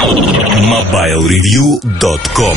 MobileReview.com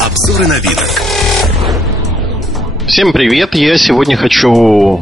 Обзоры новинок Всем привет! Я сегодня хочу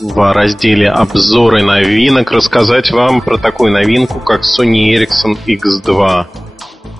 в разделе обзоры новинок рассказать вам про такую новинку, как Sony Ericsson X2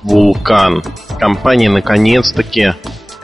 Vulcan. Компания наконец-таки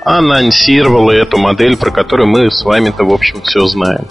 анонсировала эту модель, про которую мы с вами-то, в общем, все знаем.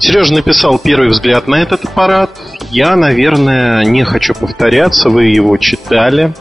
Сережа написал первый взгляд на этот аппарат. Я, наверное, не хочу повторяться, вы его читали.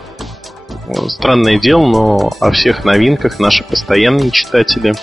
Странное дело, но о всех новинках наши постоянные читатели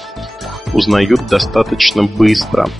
узнают достаточно быстро.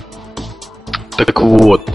Так вот,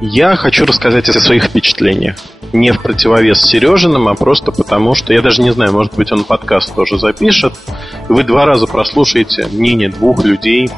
я хочу рассказать о своих впечатлениях. Не в противовес Сережиным, а просто потому, что я даже не знаю, может быть, он подкаст тоже запишет. Вы два раза прослушаете мнение двух людей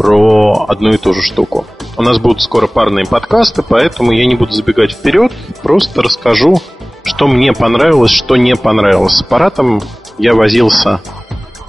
про одну и ту же штуку. У нас будут скоро парные подкасты, поэтому я не буду забегать вперед, просто расскажу, что мне понравилось, что не понравилось. С аппаратом я возился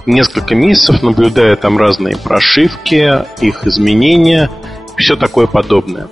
несколько месяцев, наблюдая там разные прошивки, их изменения, все такое подобное.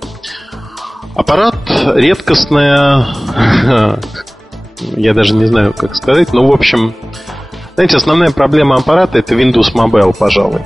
Аппарат редкостная, я даже не знаю, как сказать, но в общем, знаете, основная проблема аппарата это Windows Mobile, пожалуй.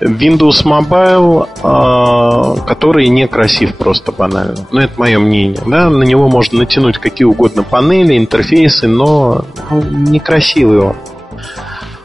Windows Mobile, э, который некрасив просто банально. Ну, это мое мнение. Да? На него можно натянуть какие угодно панели, интерфейсы, но ну, некрасивый он.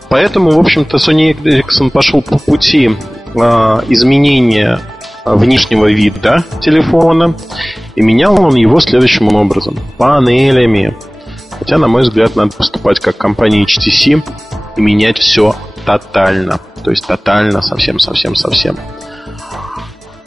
Поэтому, в общем-то, Sony Ericsson пошел по пути э, изменения внешнего вида телефона. И менял он его следующим образом. Панелями. Хотя, на мой взгляд, надо поступать как компания HTC и менять все тотально. То есть тотально, совсем-совсем-совсем.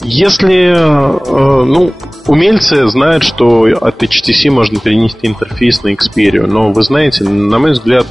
Если, э, ну, умельцы знают, что от HTC можно перенести интерфейс на Xperia, но вы знаете, на мой взгляд,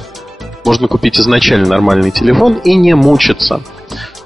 можно купить изначально нормальный телефон и не мучиться.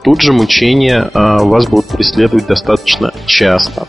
Тут же мучения э, вас будут преследовать достаточно часто.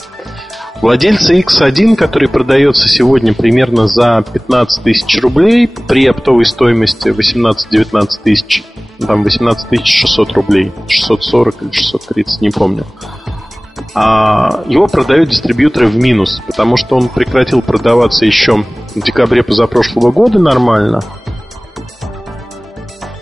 Владельцы X1, который продается сегодня примерно за 15 тысяч рублей, при оптовой стоимости 18-19 тысяч там 18 600 рублей, 640 или 630, не помню. А его продают дистрибьюторы в минус, потому что он прекратил продаваться еще в декабре позапрошлого года нормально.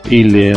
Или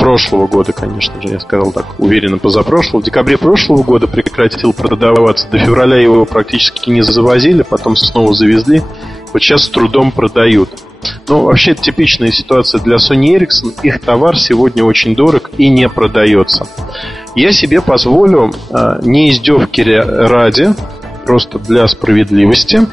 прошлого года, конечно же, я сказал так, уверенно позапрошлого. В декабре прошлого года прекратил продаваться. До февраля его практически не завозили, потом снова завезли. Вот сейчас с трудом продают. Ну, вообще типичная ситуация для Sony Ericsson. Их товар сегодня очень дорог и не продается. Я себе позволю, а, не издевки ради, просто для справедливости,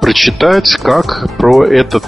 прочитать, как про этот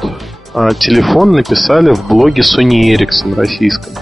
а, телефон написали в блоге Sony Ericsson российском.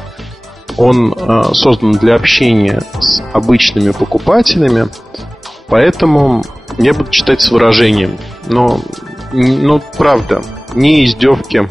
Он а, создан для общения с обычными покупателями, поэтому я буду читать с выражением. Но, ну, правда, не издевки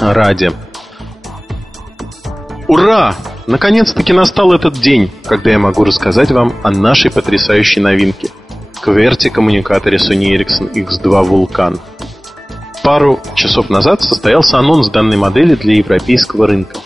ради. Ура! Наконец-таки настал этот день, когда я могу рассказать вам о нашей потрясающей новинке – QWERTY-коммуникаторе Sony Ericsson X2 Vulcan. Пару часов назад состоялся анонс данной модели для европейского рынка.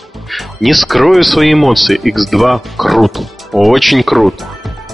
Не скрою свои эмоции, X2 крут, очень крут.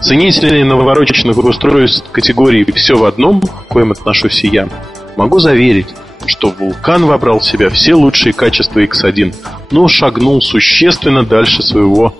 Ценители навороченных устройств категории «все в одном», к коим отношусь и я, могу заверить, что Вулкан вобрал в себя все лучшие качества X1, но шагнул существенно дальше своего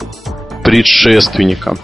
предшественника.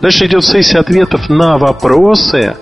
Дальше идет сессия ответов на вопросы,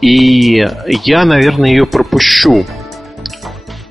и я, наверное, ее пропущу.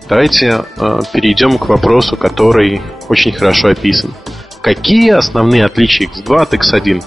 Давайте э, перейдем к вопросу, который очень хорошо описан. Какие основные отличия X2 от X1?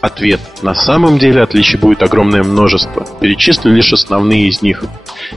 Ответ. На самом деле отличий будет огромное множество. Перечислю лишь основные из них.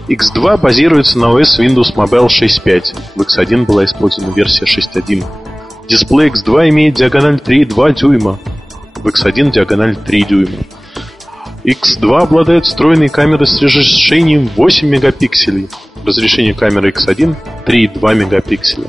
X2 базируется на OS Windows Mobile 6.5. В X1 была использована версия 6.1. Дисплей X2 имеет диагональ 3,2 дюйма. В X1 диагональ 3 дюйма. X2 обладает встроенной камерой с разрешением 8 мегапикселей. Разрешение камеры X1 3,2 мегапикселя.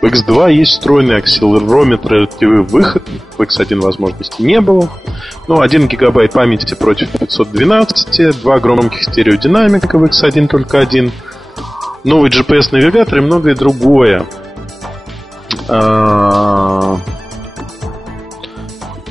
В X2 есть встроенный акселерометр RTV выход. В X1 возможности не было. Ну, 1 гигабайт памяти против 512, два громких стереодинамика в X1 только один. Новый GPS-навигатор и многое другое. А,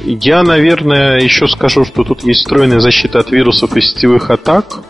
я, наверное, еще скажу, что тут есть встроенная защита от вирусов и сетевых атак.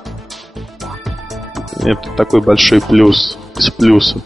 Это такой большой плюс из плюсов.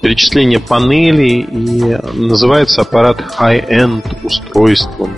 Перечисление панелей и называется аппарат high-end устройством.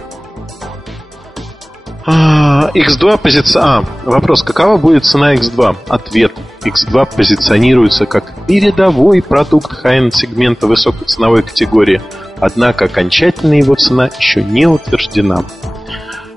X2 позиция... А, вопрос, какова будет цена X2? Ответ. X2 позиционируется как передовой продукт high-end сегмента высокой ценовой категории. Однако окончательная его цена еще не утверждена.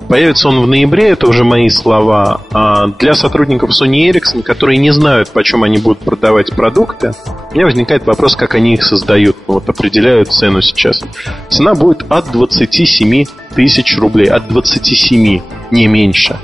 Появится он в ноябре, это уже мои слова. А для сотрудников Sony Ericsson, которые не знают, почем они будут продавать продукты, у меня возникает вопрос, как они их создают. Ну, вот определяют цену сейчас. Цена будет от 27 тысяч рублей. От 27, не меньше.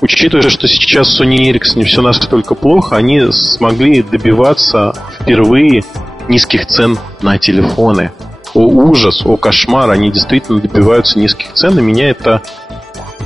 Учитывая, что сейчас Sony Ericsson все настолько плохо, они смогли добиваться впервые низких цен на телефоны. О ужас, о кошмар, они действительно добиваются низких цен, и меня это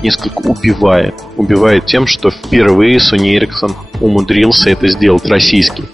несколько убивает. Убивает тем, что впервые Sony Ericsson умудрился это сделать российский.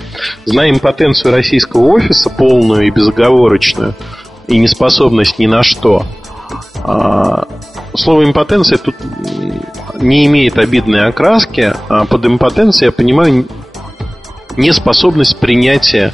Зная импотенцию российского офиса, полную и безоговорочную, и неспособность ни на что, а, слово импотенция тут не имеет обидной окраски. А под импотенцией я понимаю неспособность принятия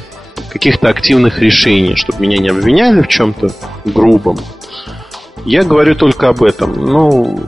каких-то активных решений, чтобы меня не обвиняли в чем-то грубом. Я говорю только об этом. Ну,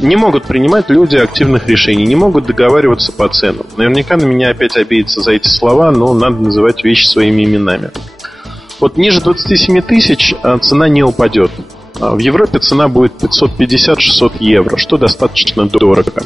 не могут принимать люди активных решений, не могут договариваться по ценам. Наверняка на меня опять обидится за эти слова, но надо называть вещи своими именами. Вот ниже 27 тысяч а, цена не упадет. А, в Европе цена будет 550-600 евро, что достаточно дорого.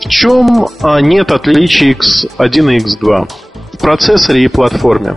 В чем а, нет отличий X1 и X2? В процессоре и платформе.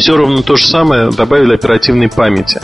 Все ровно то же самое добавили оперативной памяти.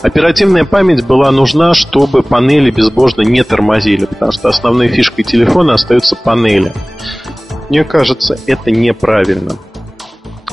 Оперативная память была нужна, чтобы панели безбожно не тормозили, потому что основной фишкой телефона остаются панели. Мне кажется, это неправильно.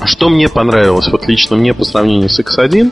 Что мне понравилось, вот лично мне по сравнению с X1,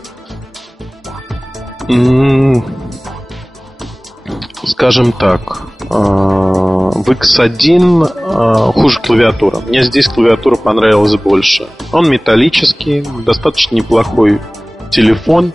скажем так, а, в X1 а, хуже клавиатура. Мне здесь клавиатура понравилась больше. Он металлический, достаточно неплохой телефон,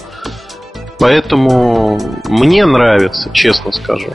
поэтому мне нравится, честно скажу.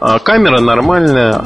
А камера нормальная,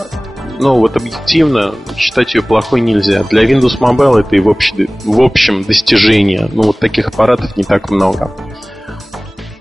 но вот объективно считать ее плохой нельзя. Для Windows Mobile это и в, общем, в общем достижение. Ну, вот таких аппаратов не так много.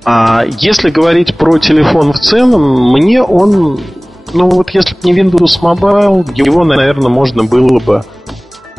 А если говорить про телефон в целом, мне он, ну вот если бы не Windows Mobile, его, наверное, можно было бы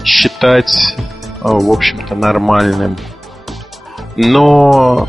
считать, а, в общем-то, нормальным. Но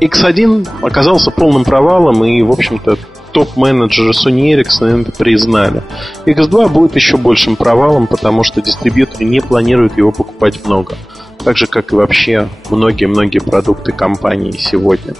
X1 оказался полным провалом, и, в общем-то, топ-менеджеры Sony Ericsson это признали. X2 будет еще большим провалом, потому что дистрибьюторы не планируют его покупать много так же, как и вообще многие-многие продукты компании сегодня.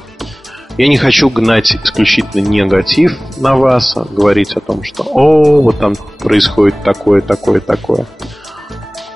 Я не хочу гнать исключительно негатив на вас, а говорить о том, что «О, вот там происходит такое, такое, такое».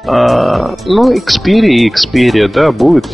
А, ну, Xperia и Xperia, да, будет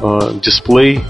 а, дисплей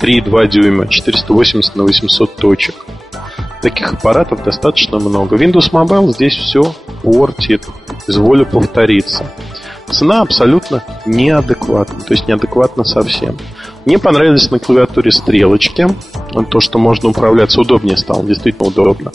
3,2 дюйма, 480 на 800 точек. Таких аппаратов достаточно много. Windows Mobile здесь все портит. Изволю повториться. Цена абсолютно неадекватна, то есть неадекватна совсем. Мне понравились на клавиатуре стрелочки. То, что можно управляться удобнее стало, действительно удобно.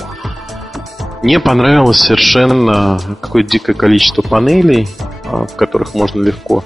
Мне понравилось совершенно какое-то дикое количество панелей, а, в которых можно легко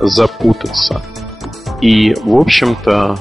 запутаться. И, в общем-то,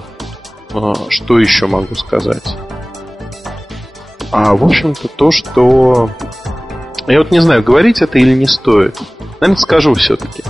а, что еще могу сказать? А, в общем-то, то, что... Я вот не знаю, говорить это или не стоит. Наверное, скажу все-таки.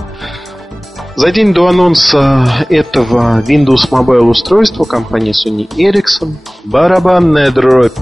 За день до анонса этого Windows Mobile устройства компания Sony Ericsson барабанная дробь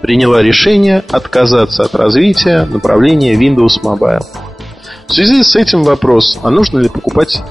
приняла решение отказаться от развития направления Windows Mobile. В связи с этим вопрос, а нужно ли покупать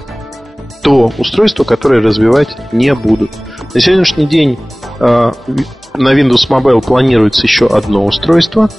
то устройство, которое развивать не будут. На сегодняшний день э, на Windows Mobile планируется еще одно устройство,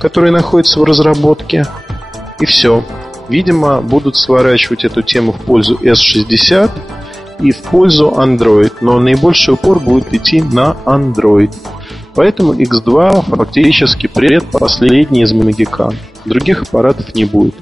которое находится в разработке. И все. Видимо, будут сворачивать эту тему в пользу S60 и в пользу Android, но наибольший упор будет идти на Android. Поэтому X2 фактически предпоследний из Магикан. Других аппаратов не будет.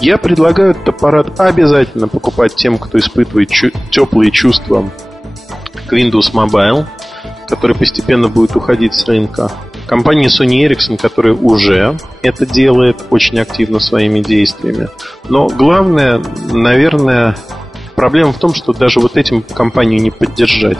Я предлагаю этот аппарат обязательно покупать тем, кто испытывает чу- теплые чувства к Windows Mobile, который постепенно будет уходить с рынка. Компания Sony Ericsson, которая уже это делает очень активно своими действиями. Но главное, наверное, проблема в том, что даже вот этим компанию не поддержать.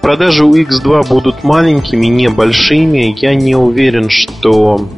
Продажи у X2 будут маленькими, небольшими. Я не уверен, что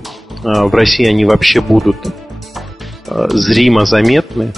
э, в России они вообще будут э, зримо заметны.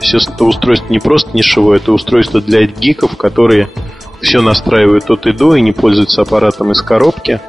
Все это устройство не просто нишевое, это устройство для гиков, которые все настраивают от и до и не пользуются аппаратом из коробки.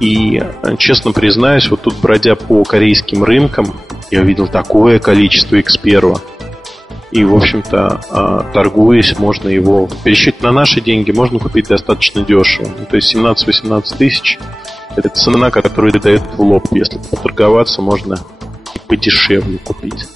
И, честно признаюсь, вот тут бродя по корейским рынкам, я увидел такое количество X1. И, в общем-то, а, торгуясь, можно его в пересчете на наши деньги можно купить достаточно дешево. Ну, то есть 17-18 тысяч – это цена, которую дает в лоб. Если поторговаться, можно подешевле купить.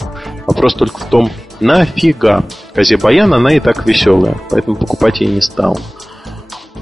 Вопрос только в том, нафига. Козе Баян, она и так веселая, поэтому покупать я не стал.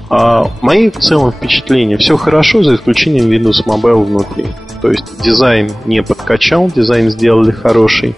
А мои в целом впечатления все хорошо, за исключением Windows Mobile внутри. То есть дизайн не подкачал, дизайн сделали хороший.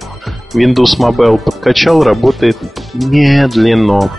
Windows Mobile подкачал, работает медленно.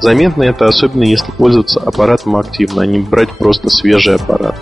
Заметно это особенно если пользоваться аппаратом активно, а не брать просто свежий аппарат.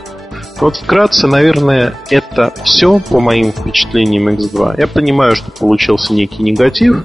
Вот вкратце, наверное, это все по моим впечатлениям X2. Я понимаю, что получился некий негатив,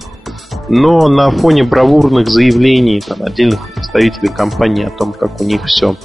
но на фоне бравурных заявлений там, отдельных представителей компании о том, как у них все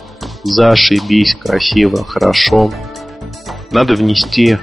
зашибись, красиво, хорошо, надо внести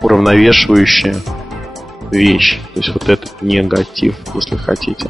уравновешивающую вещь. То есть вот этот негатив, если хотите.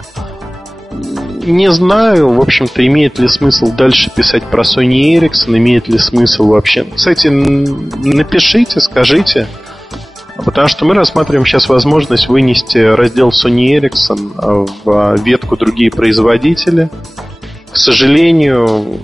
Не знаю, в общем-то, имеет ли смысл дальше писать про Sony Ericsson, имеет ли смысл вообще. Кстати, напишите, скажите. Потому что мы рассматриваем сейчас возможность вынести раздел Sony Ericsson а, в ветку другие производители. К сожалению,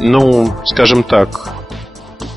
ну, скажем так,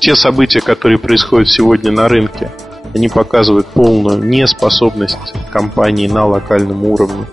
те события, которые происходят сегодня на рынке, они показывают полную неспособность компании на локальном уровне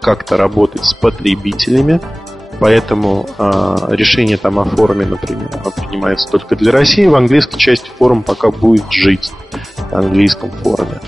как-то работать с потребителями. Поэтому э, решение там о форуме, например, принимается только для России. В английской части форум пока будет жить на английском форуме.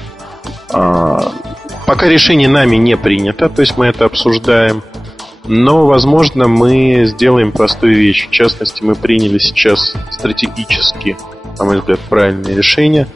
А, пока решение нами не принято, то есть мы это обсуждаем. Но, возможно, мы сделаем простую вещь. В частности, мы приняли сейчас стратегически, на мой взгляд, правильное решение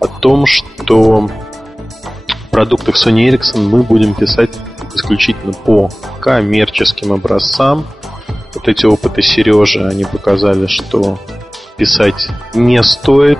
о том, что в продуктах Sony Ericsson мы будем писать исключительно по коммерческим образцам. Вот эти опыты Сережи, они показали, что писать не стоит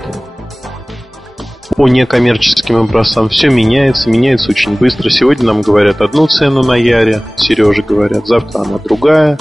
по некоммерческим образцам. Все меняется, меняется очень быстро. Сегодня нам говорят одну цену на Яре, Сереже говорят, завтра она другая.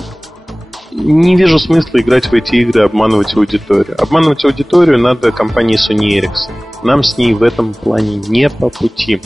Не вижу смысла играть в эти игры, обманывать аудиторию. Обманывать аудиторию надо компании Sony Ericsson. Нам с ней в этом плане не по пути.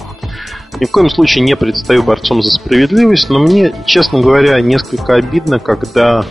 Ни в коем случае не предстаю борцом за справедливость, но мне, честно говоря, несколько обидно, когда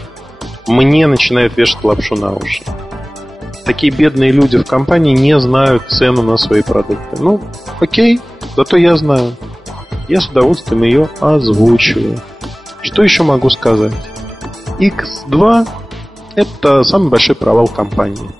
мне начинают вешать лапшу на уши. Такие бедные люди в компании не знают цену на свои продукты. Ну, окей, зато я знаю. Я с удовольствием ее озвучиваю. Что еще могу сказать? X2 это самый большой провал компании.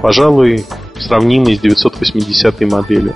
Пожалуй, сравнимый с 980 моделью.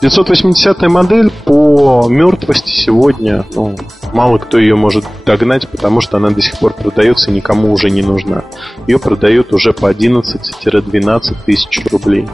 980 модель по мертвости сегодня, ну, мало кто ее может догнать, потому что она до сих пор продается и никому уже не нужна. Ее продают уже по 11-12 тысяч рублей.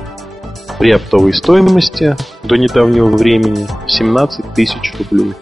При оптовой стоимости до недавнего времени 17 тысяч рублей.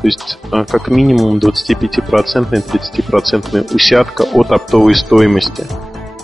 То есть а, как минимум 25%-30% усядка от оптовой стоимости.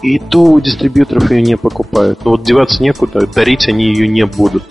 И то у дистрибьюторов ее не покупают. Но вот деваться некуда, дарить они ее не будут.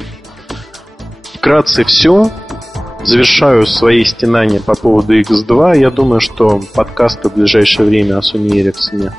Вкратце все. Завершаю свои стенания по поводу X2. Я думаю, что подкасты в ближайшее время о Sony Ericsson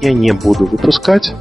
я не буду выпускать.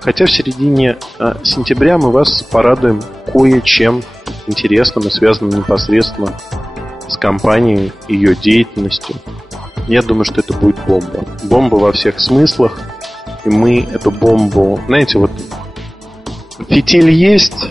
Хотя в середине а, сентября мы вас порадуем кое-чем интересным и связанным непосредственно с компанией, ее деятельностью. Я думаю, что это будет бомба. Бомба во всех смыслах. И мы эту бомбу... Знаете, вот фитиль есть,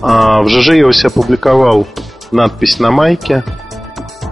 а в ЖЖ я у себя опубликовал надпись на майке.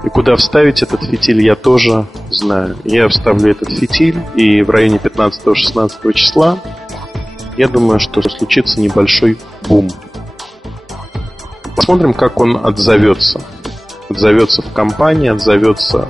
И куда вставить этот фитиль, я тоже знаю. Я вставлю этот фитиль, и в районе 15-16 числа я думаю, что случится небольшой бум. Посмотрим, как он отзовется. Отзовется в компании, отзовется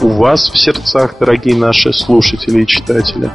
у вас в сердцах, дорогие наши слушатели и читатели.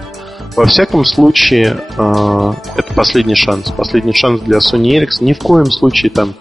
Во всяком случае, э, это последний шанс. Последний шанс для Sony Ericsson. Ни в коем случае там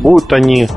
будут они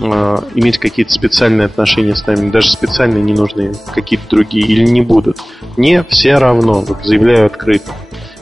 э, иметь какие-то специальные отношения с нами, даже специальные не нужны какие-то другие, или не будут. Не все равно, вот заявляю открыто.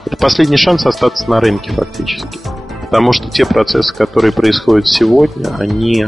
Это последний шанс остаться на рынке фактически. Потому что те процессы, которые происходят сегодня, они,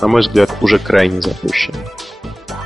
на мой взгляд, уже крайне запущены.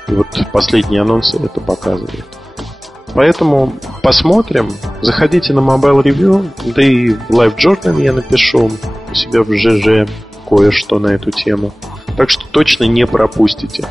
И вот последние анонсы это показывают. Поэтому посмотрим. Заходите на Mobile Review, да и в Live Journal я напишу у себя в ЖЖ кое-что на эту тему. Так что точно не пропустите.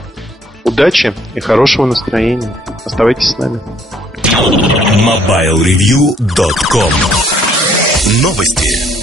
Удачи и хорошего настроения. Оставайтесь с нами. MobileReview.com Новости.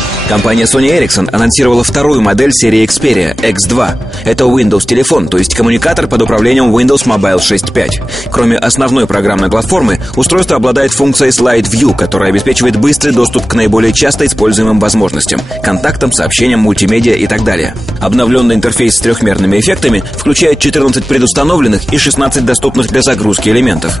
Компания Sony Ericsson анонсировала вторую модель серии Xperia X2. Это Windows телефон, то есть коммуникатор под управлением Windows Mobile 6.5. Кроме основной программной платформы, устройство обладает функцией Slide View, которая обеспечивает быстрый доступ к наиболее часто используемым возможностям – контактам, сообщениям, мультимедиа и так далее. Обновленный интерфейс с трехмерными эффектами включает 14 предустановленных и 16 доступных для загрузки элементов.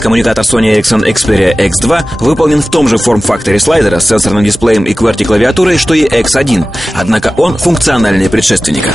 Коммуникатор Sony Ericsson Xperia X2 выполнен в том же форм-факторе слайдера с сенсорным дисплеем и QWERTY-клавиатурой, что и X1, однако он функциональный предшественника.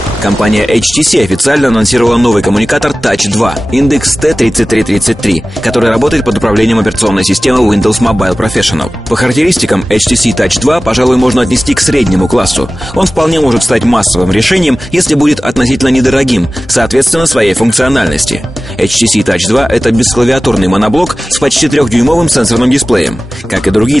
Компания HTC официально анонсировала новый коммуникатор Touch 2, индекс T3333, который работает под управлением операционной системы Windows Mobile Professional. По характеристикам HTC Touch 2, пожалуй, можно отнести к среднему классу. Он вполне может стать массовым решением, если будет относительно недорогим, соответственно своей функциональности. HTC Touch 2 — это бесклавиатурный моноблок с почти трехдюймовым сенсорным дисплеем. Как и другие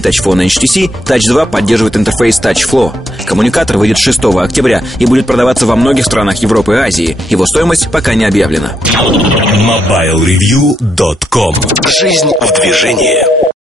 тачфоны HTC, Touch 2 поддерживает интерфейс Touch Flow. Коммуникатор выйдет 6 октября и будет продаваться во многих странах Европы и Азии. Его стоимость пока не объявлена. MobileReview.com Жизнь в движении.